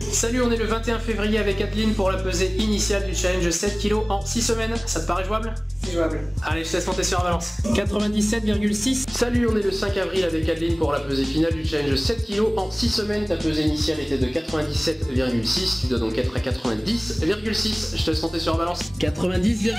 Salut, on est le 21 février avec Adeline pour la pesée initiale du challenge 7 kg en 6 semaines. Ça te paraît jouable? C'est jouable. Allez, je te laisse monter sur la balance. 97,6. Salut, on est le 5 avril avec Adeline pour la pesée finale du challenge 7 kg en 6 semaines. Ta pesée initiale était de 97,6. Tu dois donc être à 90,6. Je te laisse monter sur la balance. 90,2.